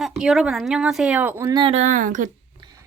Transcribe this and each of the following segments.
어, 여러분 안녕하세요. 오늘은 그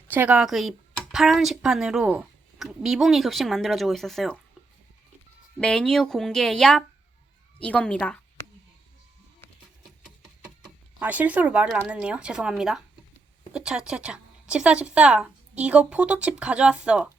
제가 그 이 파란색 판으로 그 미봉이 급식 만들어주고 있었어요. 메뉴 공개 얍 이겁니다. 아 실수로 말을 안 했네요. 죄송합니다. 으차 으차 으차. 집사 집사 이거 포도칩 가져왔어.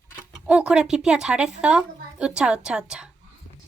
어 그래 비피야 잘했어. 으차 으차 으차.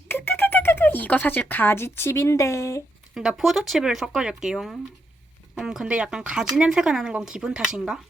크크크크크크 이거 사실 가지칩인데 나 포도칩을 섞어줄게요. 음, 근데 약간 가지 냄새가 나는 건 기분 탓인가?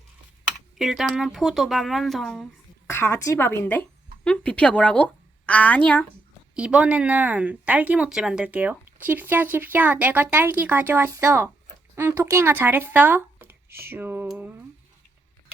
일단은 포도밥 완성. 가지밥인데? 응? 비피야 뭐라고? 아니야. 이번에는 딸기 모찌 만들게요. 집사, 집사, 내가 딸기 가져왔어. 응, 토끼가 잘했어. 슈.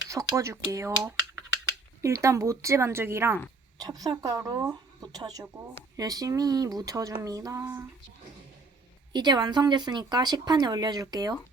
섞어줄게요. 일단 모찌 반죽이랑 찹쌀가루 묻혀주고 열심히 묻혀줍니다. 이제 완성됐으니까 식판에 올려줄게요.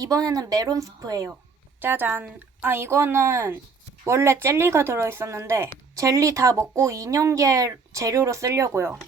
쏙! 이번에는 메론 스프예요. 짜잔. 아, 이거는 원래 젤리가 들어있었는데 젤리 다 먹고 인형계 재료로 쓰려고요.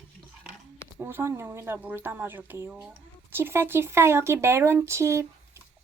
우선 여기다 물 담아줄게요. 집사, 집사, 여기 메론칩.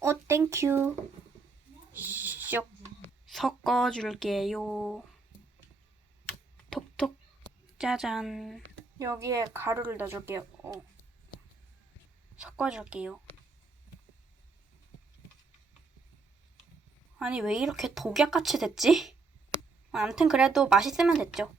오, 땡큐. 슉. 섞어줄게요. 톡톡. 짜잔. 여기에 가루를 넣어줄게요. 어. 섞어줄게요. 아니 왜 이렇게 독약같이 됐지? 아무튼 그래도 맛있으면 됐죠.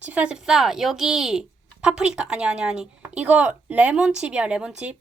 집사 집사 여기 파프리카 아니 아니 아니 이거 레몬칩이야 레몬칩.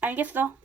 알겠어.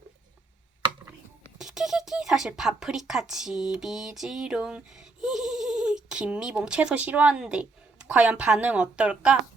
키키키키 사실 파프리카 칩이지롱. 히히히 김미봉 채소 싫어하는데 과연 반응 어떨까?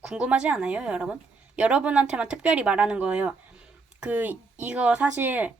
궁금하지 않아요 여러분? 여러분한테만 특별히 말하는 거예요. 그 이거 사실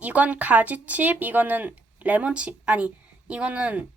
이건 가지칩 이거는 레몬칩 아니 이거는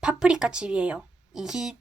파프리카 칩이에요. 이히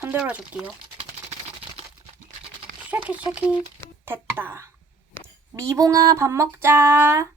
흔들어 줄게요. 쉐키 쉐키 됐다. 미봉아 밥 먹자.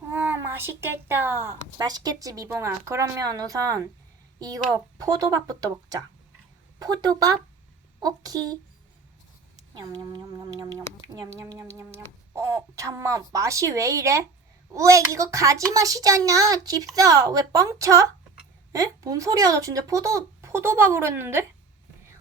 와 맛있겠다. 맛있겠지 미봉아. 그러면 우선 이거 포도밥부터 먹자. 포도밥? 오키 냠냠냠냠냠냠 냠냠냠냠냠. 어 잠만 맛이 왜 이래? 왜 이거 가지 맛이잖아 집사 왜 뻥쳐? 에? 뭔 소리야 나 진짜 포도 포도밥으로 했는데?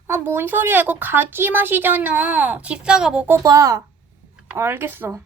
아 뭔 소리야 이거 가지 맛이잖아 집사가 먹어봐 알겠어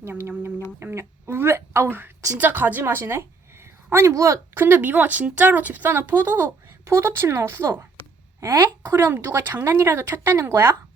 냠냠냠냠 냠냠 왜 아우 진짜 가지 맛이네? 아니 뭐야 근데 미모가 진짜로 집사는 포도 포도칩 넣었어 에? 그럼 누가 장난이라도 쳤다는 거야?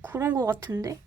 그런 거 같은데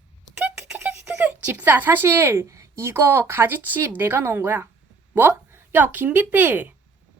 집사 사실 이거 가지칩 내가 넣은 거야. 뭐? 야, 김비피.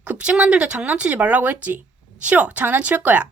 급식 만들 때 장난치지 말라고 했지. 싫어. 장난칠 거야.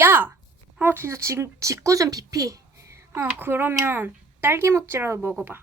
야! 아, 진짜 지금 짓궂은 비피. 아, 그러면 딸기 모찌라도 먹어봐.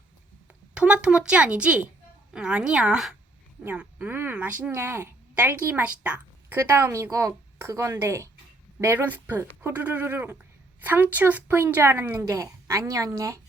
토마토 모찌 아니지? 응, 아니야. 그냥, 음, 맛있네. 딸기 맛있다. 그 다음 이거 그건데 메론 스프. 후루루루루. 상추 스프인 줄 알았는데 아니었네.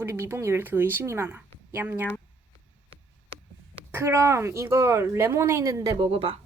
우리 미봉이 왜 이렇게 의심이 많아? 얌얌. 그럼 이거 레모네이드인데 먹어봐.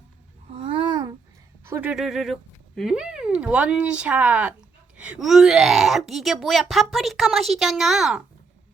음, 후르르르륵. 음, 원샷. 으악, 이게 뭐야? 파프리카 맛이잖아.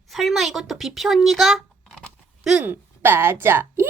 설마 이것도 비피 언니가? 응, 맞아. 이,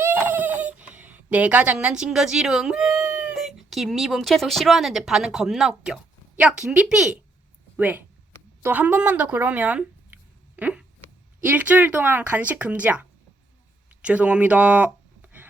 내가 장난친 거지롱. 으, 김미봉 채소 싫어하는데 반응 겁나 웃겨. 야, 김비피. 왜? 또한 번만 더 그러면 일주일 동안 간식 금지야. 죄송합니다.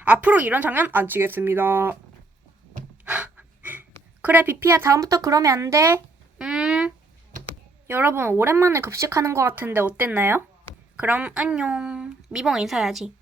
앞으로 이런 장난 안 치겠습니다. 그래, 비피야, 다음부터 그러면 안 돼. 음. 여러분, 오랜만에 급식하는 것 같은데 어땠나요? 그럼 안녕. 미봉 인사해야지.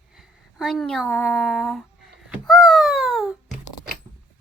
안녕. 아!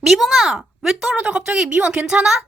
미봉아! 왜 떨어져 갑자기? 미봉 괜찮아?